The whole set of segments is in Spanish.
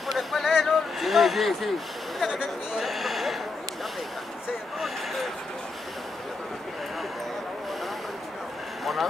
por la escuela, ¿eh? Sí, sí, sí. Mira que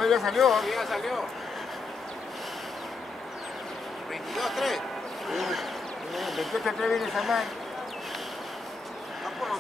ya salió. Sí, ya salió. 22-3. 28-3 viene Samán.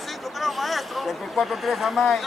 5, creo, maestro. 34, 3, Amay.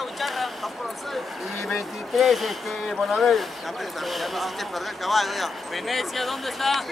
Y 23, este, Bonabel. Ya me, ya me hiciste perder el caballo, ya. Venecia, ¿dónde está?